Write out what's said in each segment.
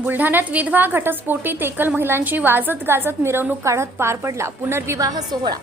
बुलढाण्यात विधवा घटस्फोटीत एकल महिलांची वाजत गाजत मिरवणूक काढत पार पडला. पुनर्विवाह सोहळा.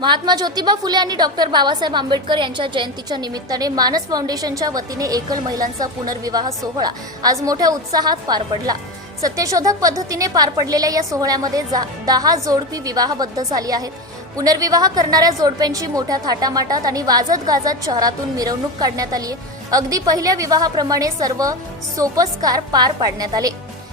महात्मा ज्योतिबा फुले आणि डॉक्टर बाबासाहेब आंबेडकर यांच्या जयंतीच्या निमित्ताने मानस फाउंडेशनच्या वतीने एकल महिलांचा पुनर्विवाह सोहळा आज मोठ्या उत्साहात पार पडला. सत्यशोधक पद्धतीने पार पडलेल्या या सोहळ्यामध्ये जा- दहा जोडपी विवाहबद्ध झाली आहेत. पुनर्विवाह करणाऱ्या जोडप्यांची मोठ्या थाटामाटात आणि वाजत गाजत शहरातून मिरवणूक काढण्यात आली आहे अगदी पहिल्या विवाहाप्रमाणे सर्व सोपस्कार पार पाडण्यात आले.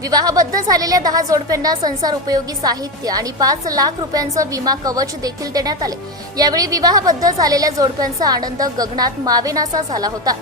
विवाहबद्ध झालेल्या दहा जोडप्यांना संसार उपयोगी साहित्य आणि पाच लाख रुपयांचं विमा कवच देखील देण्यात आले. यावेळी विवाहबद्ध झालेल्या जोडप्यांचा आनंद गगनात मावेनासा झाला होता.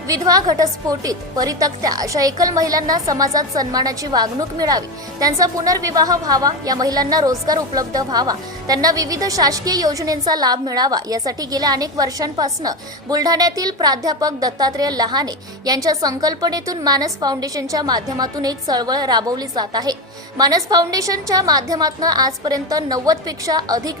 विधवा घटस्फोटीत परितक्त्या अशा एकल महिलांना समाजात सन्मानाची वागणूक मिळावी. त्यांचा पुनर्विवाह व्हावा या महिलांना रोजगार उपलब्ध व्हावा त्यांना विविध शासकीय योजनेचा लाभ मिळावा यासाठी गेल्या अनेक वर्षांपासून बुलढाण्यातील प्राध्यापक दत्तात्रेय लहाने यांच्या संकल्पनेतून मानस फाउंडेशनच्या माध्यमातून एक चळवळ राबवली जात आहे. मानस फाउंडेशनच्या माध्यमातून आजपर्यंत नव्वदपेक्षा अधिक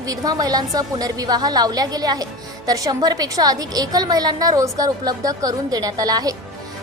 विधवा महिलांचा पुनर्विवाह लावल्या गेले आहेत. तर शंभरपेक्षा अधिक एकल महिलांना रोजगार उपलब्ध करून देण्यात आला आहे.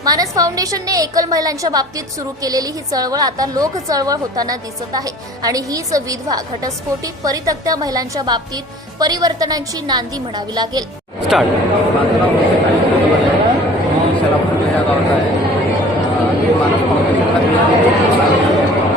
मानस फाउंडेशनने एकल महिलांच्या बाबतीत सुरू केलेली ही चळवळ आता लोक चळवळ होताना दिसत आहे आणि हीच विधवा घटस्फोटी परितक्त्या महिलांच्या बाबतीत परिवर्तनांची नांदी म्हणावी लागेल स्टार्ट माझं नाव रोशन आहे मी शरापूर या गावात आहे अं, मी मानस फाउंडेशनला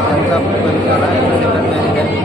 त्यांचा परिवार आहे सेकंड मॅरेज आहे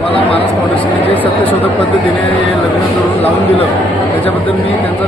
मला मानस फाउंडेशनने जे सत्यशोधक पद्धतीने हे लग्न करून लावून दिलं. त्याच्याबद्दल मी त्यांचा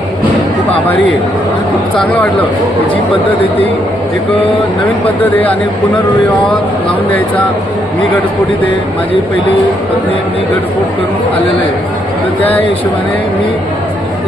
खूप आभारी आहे. आणि खूप चांगलं वाटलं जी पद्धत आहे ती एक नवीन पद्धत आहे आणि पुनर्विवाह लावून द्यायचा. मी घटस्फोटीत आहे. माझी पहिली पत्नी मी घटस्फोट करून आलेलं आहे. तर त्या हिशोबाने मी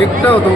एकटा होतो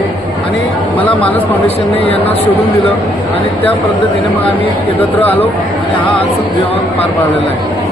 आणि मला मानस फाउंडेशनने यांना शोधून दिलं आणि त्या पद्धतीने मग आम्ही एकत्र आलो आणि हा आज विवाह पार पाडलेला आहे.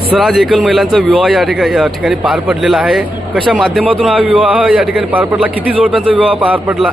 सर आज एकल महिलांचा विवाह या ठिकाणी या ठिकाणी पार पडलेला आहे. कशा माध्यमातून हा विवाह या ठिकाणी पार पडला? किती जोडप्यांचा विवाह पार पडला?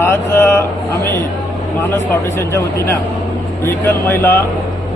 आज आम्ही मानस फाउंडेशनच्या वतीनं एकल महिला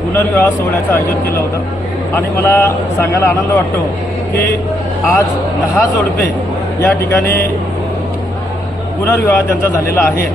पुनर्विवाह सोहळ्याचं आयोजन केलं होतं. आणि मला सांगायला आनंद वाटतो की आज दहा जोडपे या ठिकाणी पुनर्विवाह त्यांचा झालेला आहे.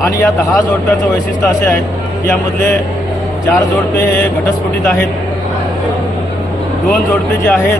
आणि या दहा जोडप्याचं वैशिष्ट्य असे आहे यामधले चार जोडपे हे घटस्फोटीत आहेत. दोन जोडपे जे आहेत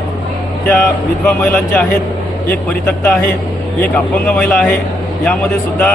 त्या विधवा महिलांचे आहेत एक परितक्त आहे एक अपंग महिला आहे. यामध्ये सुद्धा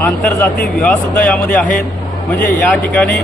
आंतरजाती विवाहसुद्धा यामध्ये आहेत. म्हणजे या ठिकाणी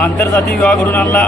आंतरजाती विवाह घडून आणला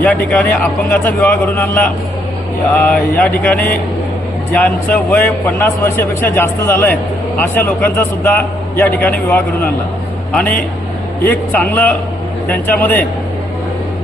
या ठिकाणी अपंगाचा विवाह घडून आणला. या- या ठिकाणी ज्यांचं वय पन्नास वर्षापेक्षा जास्त झालं आहे अशा लोकांचा सुद्धा या ठिकाणी विवाह घडून आणला. आणि एक चांगलं त्यांच्यामध्ये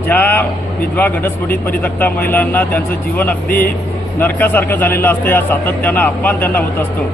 ज्या विधवा घटस्फोटीत परित्यक्ता महिलांना त्यांचं जीवन अगदी नरकासारखं झालेलं असतं या सातत्यानं अपमान त्यांना होत असतो.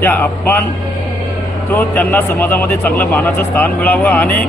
त्या अपमान तो त्यांना समाजामध्ये चांगलं मानाचं स्थान मिळावं आणि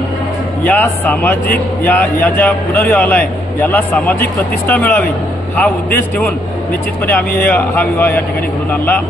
या सामाजिक या या ज्या पुनर्विवाहाला आहे याला सामाजिक प्रतिष्ठा मिळावी हा उद्देश ठेवून निश्चितपणे आम्ही हा विवाह या ठिकाणी घडून आणला.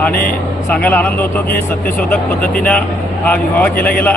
आणि सांगायला आनंद होतो की सत्यशोधक पद्धतीनं हा विवाह केला गेला.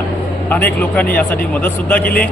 अनेक लोकांनी यासाठी मदतसुद्धा केली.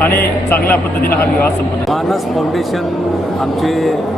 आणि चांगल्या पद्धतीनं हा विवाह संपन्न मानस फाउंडेशन आमचे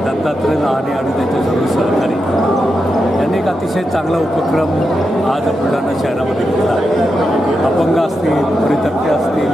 दत्तात्रय लहाने आणि त्यांचे सर्व सहकारी यांनी एक अतिशय चांगला उपक्रम आज बुलढाणा शहरामध्ये घेतला आहे. अपंग असतील परितक्ते असतील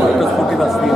घटस्फोटीत असतील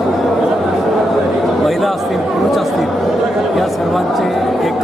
महिला असतील पुरुष असतील या सर्वांचे एक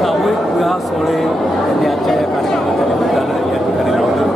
सामूहिक विवाह सोहळे यांनी आजच्या या कार्यक्रमाच्या निमित्तानं या ठिकाणी लावले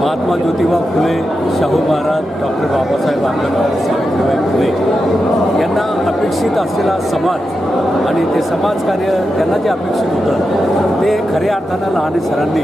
महात्मा ज्योतिबा फुले शाहू महाराज डॉक्टर बाबासाहेब आंबेडकर सावित्रीबाई फुले यांना अपेक्षित असलेला समाज आणि ते समाजकार्य त्यांना जे अपेक्षित होतं ते खऱ्या अर्थानं लहान सरांनी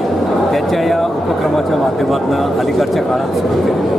त्यांच्या या उपक्रमाच्या माध्यमातून अलीकडच्या काळात सुरू केले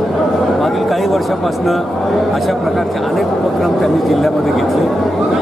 मागील काही वर्षापासून अशा प्रकारचे अनेक उपक्रम त्यांनी जिल्ह्यामध्ये घेतले.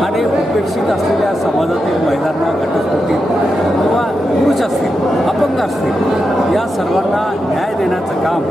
आणि उपेक्षित असलेल्या समाजातील महिलांना घटस्फोटीत किंवा पुरुष असतील अपंग असतील या सर्वांना न्याय देण्याचं काम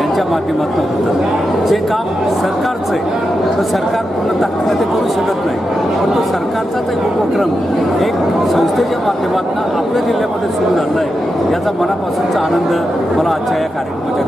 यांच्या माध्यमातून होतं. जे काम सरकारचं आहे तर सरकार पूर्ण ताकदीने ते करू शकत नाही. पण तो सरकारचाच एक उपक्रम एक संस्थेच्या माध्यमातून आपल्या जिल्ह्यामध्ये सुरू झाला आहे याचा मनापासूनचा आनंद मला आजच्या या कार्यक्रमाच्या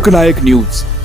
लोकनायक न्यूज.